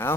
เอา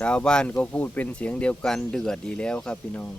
ชาวบ้านก็พูดเป็นเสียงเดียวกันเดือดดีแล้วครับพี่น้อง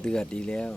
เดือดดีแล้ว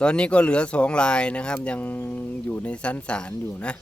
ตอนนี้ก็เหลือสองลายนะครับ ยังอยู่ในชั้นศาลอยู่นะ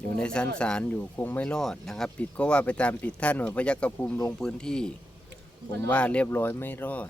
อยู่ในชั้นศาลอยู่คงไม่รอดนะครับ ผิดก็ว่าไปตามผิดท่านหน่วยพยัคฆภูมิลงพื้นที่ ผมว่าเรียบร้อยไม่รอด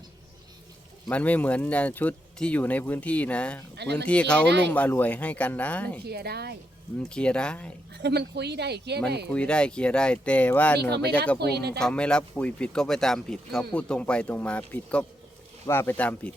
มันไม่เหมือนชุดที่อยู่ในพื้นที่นะ พื้นที่เขาลุ่มอร่วยให้กันได้ มันเคลียร์ได้ มันเคลียร์ได้ มันคุยได้เคลียร์ได้ มันคุยได้เคลียร์ได้ แต่ว่านี่หน่วยเขาพไม่ยัคฆรับคุภูยมินะจ๊ะเขาไม่รับคุยผิดก็ไปตามผิด เขาอืม พูดตรงไปตรงมาผิดก็ว่าไปตามผิด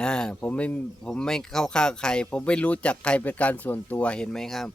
อ่าผมไม่ผมไม่เข้าข้างใคร ผมไม่รู้จักใครเป็นการส่วนตัวเห็นไหมครับ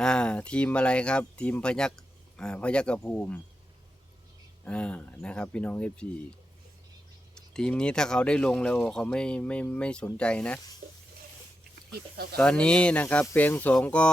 อ่า ทีมอะไรครับ ทีมพยัคฆ์อ่าพยัคฆภูมิอ่านะครับ พี่น้องเอฟซีทีมนี้ถ้าเขาได้ลงแล้วเขาไม่ไม่ไม่สนใจนะ ผิดเขาก็ตอนนี้นะครับเปียงสองก็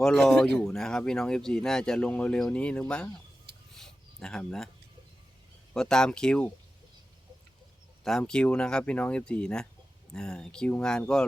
ก็รออยู่นะครับ พี่น้องเอฟซีน่าจะลงเร็วๆนี้หรือมั้งนะครับนะ ก็ตามคิว ตามคิวนะครับ พี่น้องเอฟซีนะอ่าคิวงานก็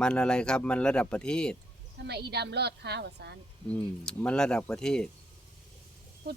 มันอะไรครับ มันระดับประเทศ ทำไมอีดำรอดค้าวะซานอืม มันระดับประเทศ พูด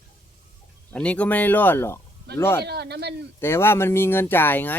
อันนี้ก็ไม่ได้รอดหรอก มันรไม่อด ได้รอดนะมัน แต่ว่ามันมีเงินจ่ายไง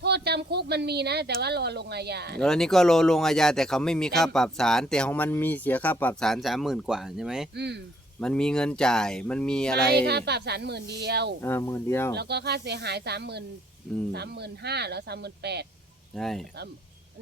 โทษจำคุกมันมีนะ แต่ว่ารอลงอาญา แล้วอันนี้ก็โลลงอาญาแต่เขาไม่มีค่าปรับศาลแต่ของมันมีเสียค่าปรับศาลสามหมื่นกว่าใช่ไหมอืมมันมีเงินจ่ายมันมีอะไรใช่ค่าปรับสามหมื่นเดียวเออหมื่นเดียวแล้วก็ค่าเสียหายสามหมื่นอืมสามหมื่นห้าแล้วสามหมื่นแปดใช่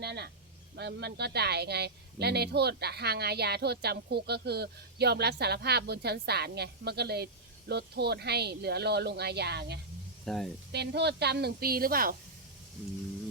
นั่นอะ มันมันก็จ่ายไง และในโทษทางอาญาโทษจำคุกก็คือ ยอมรับสารภาพบนชั้นศาลไง มันก็เลยลดโทษให้เหลือรอลงอาญาไง ใช่ เป็นโทษจำหนึ่งปีหรือเปล่า อื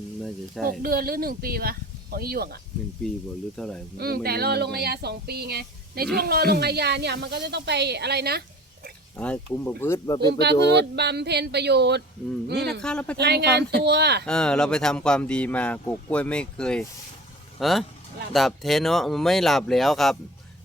มน่าจะใช่หกเดือนหรือหนึ่งปีวะของอีหยวกอะหนึ่งปีบ่หรือเท่าไหร่ผมอืก็มไม่แต่รอลงอาญาสองปีไง ในช่วงรอลงอาญาเนี่ยมันก็จะต้องไปอะไรนะอ่าคุมประพฤติมากเป็ลุ่นมปประระโยพฤชติน์บำเพ็ญประโยชน์ อืมอืมนี่นะคะเราไปทำรายงานตัว เออเราไปทำความดีมากกกล้วยไม่เคยเออดับเทเนาะมันไม่หลับแล้วครับ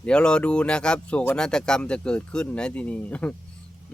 เดี๋ยวรอดูนะครับโศกนาฏกรรมจะเกิดขึ้นนะทีนี้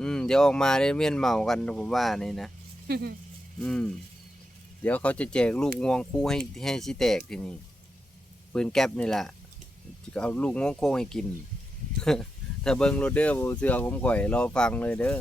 อืม เดี๋ยวออกมาได้เมียนเมากันผมว่านี่นะ อืม เดี๋ยวเขาจะแจกลูกงวงคู่ให้ให้สิแตกทีนี้ปืนแก๊ปนี่แหละจะเอาลูกงวงโค้งให้กิน ถ้าเบิ้งโรเดอร์โบเสือผมก่อยรอฟังเลยเด้อ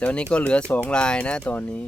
ตอนนี้ก็เหลือสองลายนะตอนนี้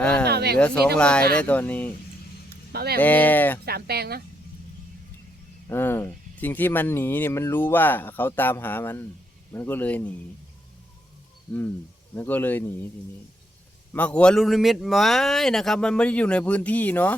อ่า เหลือสองลายได้ตอนนี้ป้าแหวงแต่มีสามแปลงนะเออสิ่งที่มันหนีเนี่ยมันรู้ว่าเขาตามหามัน มันก็เลยหนี อืม มันก็เลยหนีทีนี้ มาขวลูกนิมิตไม้นะครับ มันไม่ได้อยู่ในพื้นที่เนาะ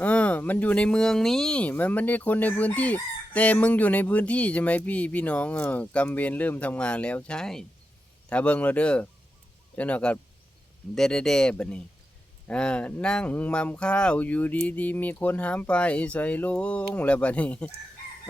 เออ มันอยู่ในเมืองนี้ มันไม่ได้คนในพื้นที่ แต่มึงอยู่ในพื้นที่ใช่ไหมพี่พี่น้องเออกำเวรเริ่มทำงานแล้วใช่ ถ้าเบิ่งเราเด้อเจ้าหน้ากับเด้เด้ๆๆบัดนี้อ่านั่งมัมข้าวอยู่ดีๆมีคนหามไปใส่ลงแล้วบัดนี้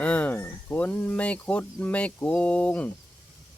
เออคนไม่คดไม่โกง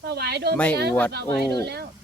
ป้าไหวโดนไม่ปแล้อวดป้าไหวโดนโอ้แล้วอ่า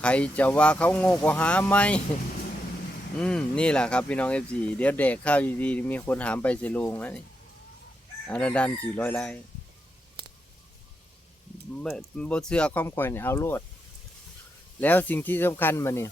ใครจะว่าเขาโง่ก็หาไม่อืมนี่แหละครับพี่น้องเอฟซีเดี๋ยวแดกข้าวดีๆมีคนหามไปใส่ลงนะนี่อันนั้นดันสี่ร้อยไร่บ่เสื้อความข่อยเนี่ยเอาโลด แล้วสิ่งที่สำคัญมาเนี่ย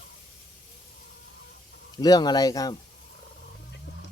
เรื่องอะไรครับ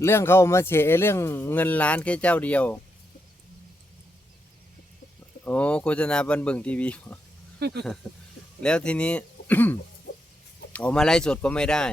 เรื่องเขาเอามาเฉเรื่องเงินล้านแค่เจ้าเดียว โอ้โฆษณาบันเบิงทีวี แล้วทีนี้ ออกมาไล่สดก็ไม่ได้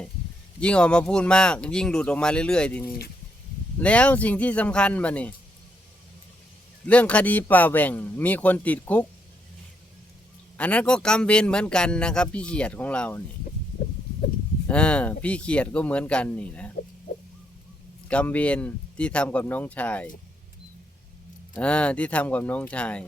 ยิ่งออกมาพูดมาก ยิ่งหลุดออกมาเรื่อยๆทีนี้ แล้วสิ่งที่สำคัญมาเนี่ยเรื่องคดีป่าแหว่งมีคนติดคุก อันนั้นก็กำเวรเหมือนกันนะครับ พี่เขียดของเราเนี่ยอ่าพี่เขียดก็เหมือนกันนี่นะกำเวรที่ทำกับน้องชายอ่าที่ทำกับน้องชาย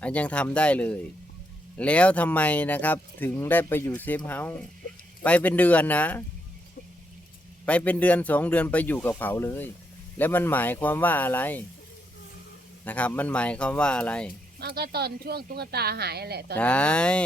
อันยังทำได้เลย แล้วทำไมนะครับ ถึงได้ไปอยู่เซฟเฮาส์ไปเป็นเดือนนะ ไปเป็นเดือนสองเดือนไปอยู่กับเขาเลย แล้วมันหมายความว่าอะไรนะครับ มันหมายความว่าอะไรมันก็ตอนช่วงตุ๊กตาหายนั่นแหละตอนใชนั้น่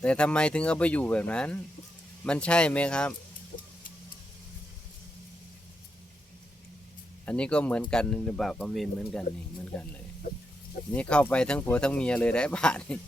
แต่ทำไมถึงเอาไปอยู่แบบนั้น มันใช่ไหมครับ อันนี้ก็เหมือนกันหรือเปล่ากำเวนเหมือนกันนี่เหมือนกันเลย นี่เข้าไปทั้งผัวทั้งเมียเลยได้บาทนี่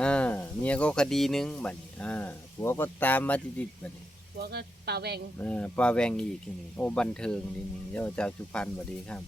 อ่าเมียก็คดีหนึงบัดนี้อ่าผัวก็ตามมาติดๆบัดนี้หัวก็ป่าแหวงอ่าปลาแวงอีกทีนี้โอ้บันเทิงทีนี้เจ้าจากสุพรรณสวัสดีครับ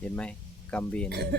เห็นไหมกำเบนเลย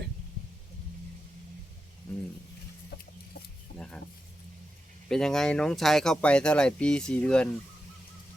อืมนะครับ เป็นยังไงน้องชายเข้าไปเท่าไหร่ปีสี่เดือน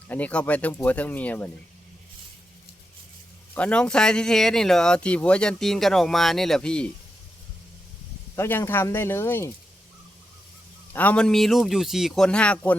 อันนี้เข้าไปทั้งผัวทั้งเมียบ่นี่ก็น้องชายที่เทนี่เหรอเอาทีผัวยันตีนกันออกมานี่แหละพี่ เขายังทำได้เลย เอามันมีรูปอยู่สี่คนห้าคน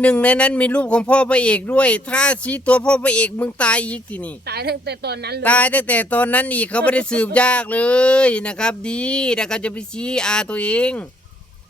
หนึ่งในนั้นมีรูปของพ่อพระเอกด้วย ถ้าชี้ตัวพ่อพระเอกมึงตายอีกทีนี่ตายตั้งแต่ตอนนั้นเลยตายตั้งแต่ตอนนั้นอีกเขาไม่ได้สืบยากเลยนะครับ ดีนะครับจะไปชี้อาตัวเอง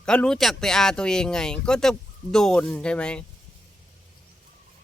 ก็รู้จักแต่อาตัวเองไง ก็จะโดนใช่ไหม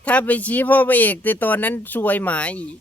ถ้าไปชี้พ่อพระเอกแต่ตอนนั้นซวยหมาอีก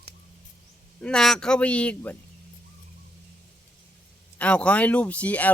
หนักเข้าไปอีกบัดนี้ เอาเขาให้รูปชี้เอา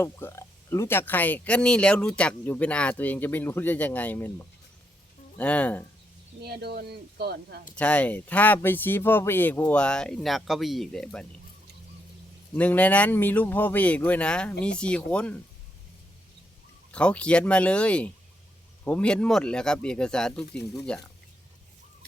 รู้จักใคร ก็นี่แล้วรู้จักอยู่เป็นอาตัวเองจะไม่รู้ได้ยังไงเมนบอกอ่าเมียโดนก่อนค่ะ ใช่ ถ้าไปชี้พ่อพระเอกหัวหนักก็ไปอีกเลยบัดนี้หนึ่งในนั้นมีรูปพ่อพระเอกด้วยนะ มีสี่คน เขาเขียนมาเลย ผมเห็นหมดแหละครับ เอกสารทุกสิ่งทุกอย่าง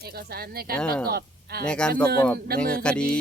เอกสารในการอ่าประกอบอ่ในการประกอบดำเนินในคดี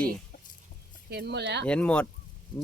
เห็นหมดแล้ว เห็นหมด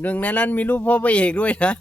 หนึ่งในนั้นมีรูปพ่อพระเอกด้วยนะ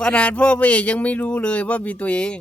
ขนาดพ่อพระเอกยังไม่รู้เลยว่ามีตัวเอง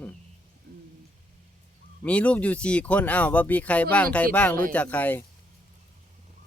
อืม มีรูปอยู่สี่คนอ้าวว่ามีใครบ้างมันใครบ้างติดอะไร รู้จักใคร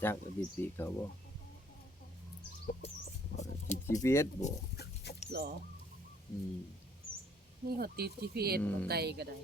จากติดติเขาบอกติด GPS บอกเหรอ อืม นี่เขาติด GPS อืม บ่ไกลก็ได้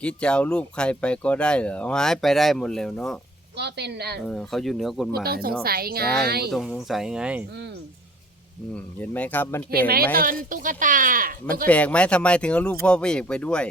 คิดจะเอารูปใครไปก็ได้เหรอเอาหายไปได้หมดแล้วเนาะ ก็เป็นอะ เออเขาอยู่เหนือกฎหมายผู้ต้องสงเนาะสัยไง ใช่ผู้ต้องสงสัยไง อืมอืมเห็นไหมครับ มันแปลเห็นกไหมไหมตอนตุ๊กตามันตุ๊กแปลกไหมทำไมถึงเอารูปพ่อพระเอกไปด้วย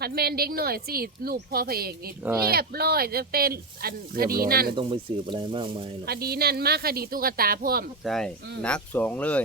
คันแมนเด็กหน่อยสิลูกพ่อพระเอกนี่เออ เรียบร้อยจะเป็นอันคดีนั้นไม่ต้องไปสืบอะไรมากมายหรอกคดีนั้นมาคดีตุ๊กตาพ่วมใช่อืม นักสองเลย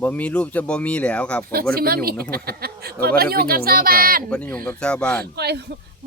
บ่มีรูปจะบ่มีแล้วครับผมบ่ได้ไปยุ่งนะ ขอยบ่ยุ่งกับชาวบ้าน บ่ได้ยุ่งกับชาวบ้านคอย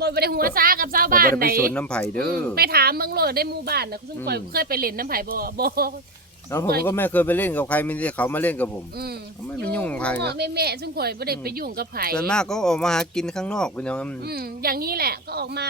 บ่ไปได้หัวซากับชาวผมบ้าบ่นได้ไหไปนสนน้ำไผ่เด้อ ไปถามเมืองโลดได้หมู่บ้านนะซึ่งคอยอืม เคยไปเล่นน้ำไผ่บ่บ่แล้วผมก็ไม่เคยไปเล่นกับใครมีแต่เขามาเล่นกับผม อืมเขาไม่ไปยุ่งกับใครนะ แม่แม่ๆซึ่งคอยบ่ได้ไปยุ่งกับไผส่วนมากก็ออกมาหากินข้างนอกเป็นอย่างนั้นอืมอย่างนี้แหละก็ออกมา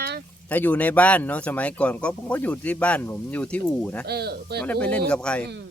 ถ้าอยู่ในบ้านเนาะสมัยก่อนก็ผมก็อยู่ที่บ้านผมอยู่ที่อู่นะ เออเปิดไม่ได้ไปเล่นกับใคร อืม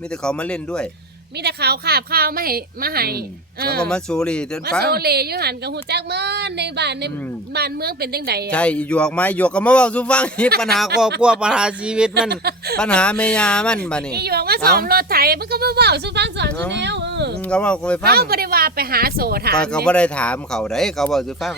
มีแต่เขามาเล่นด้วย มีแต่ขาวขาบข้าวมาให้มาให้อืมเออเขาก็มาโชว์ลีเดินมาฟัง โซเลอยู่หันกับฮู้จักเมื่อในบ้านในอืม บ้านเมืองเป็นจังไดอะใช่อีหยวกไม้หยวกก็มาเว้าสู่ฟัง ปัญหาครอบครัวปัญหาชีวิตมัน ปัญหาแม่ยามันบัดนี้ อีหยวกมาซ้อมรถไถมันก็มาเว้าสู่ฟังสอนสู่แนวเอออืมก็เว้าก็ไปฟัง เฮาบ่ได้ว่าไปหาโสถามข้อยก็นี่บ่ได้ถามเขาได้เขาเว้าสู่ฟัง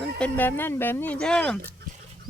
มันเป็นแบบนั้นแบบนี้เด้อ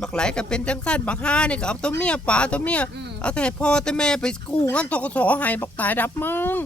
บักไหลก็เป็นจังซั่นบักห้านี่ก็เอาตัวเมียป่าตัวเมียอืม เอาแต่พ่อแต่แม่ไปกู้เงินทกสให้บักตายดับมึง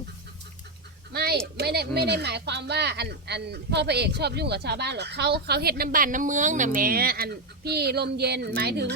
ไม่ไม่ได้อืมไม่ได้หมายความว่าอันอันพ่อพระเอกชอบยุ่งกับชาวบ้านหรอกเขาเขาเฮ็ดน้ำบ้านน้ำเมืองนะอืมแหม่อันพี่ลมเย็นหมายถึง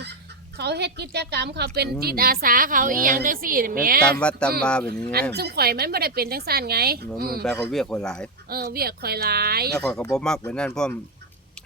เขาเฮ็ดกิจกรรมเขาเป็นอืมจิตอาสาเขาแม่อีหยังจังซี่นะแหม่ตามวัดตามวาแบบนี้ไง อันซุ่มข่อยมันบ่ได้เป็นจังซั่นไงมันอืมัมนไปเขาเวียกคนหลายเออเวียกข่อยหลาย แล้วข่อยก็บ่มักไปนั่นเพราะ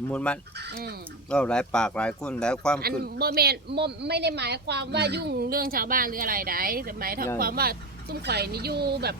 มูลมันอืมก็หลายปากหลายคนหลายความอันขึ้น บ่แม่นบ่ไม่ได้หมายความว่ายุ่งเรื่องชาวบ้านหรืออะไรใดแต่หมายถึงใช่ ความว่าซุ่มข่อยนี่อยู่แบบ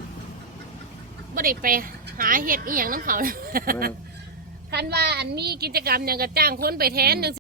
บ่ได้ไปหาเฮ็ดอีหยังนํเขาเออคันว่าอันมีกิจกรรมหยังก็จ้างคนไปแทนจัง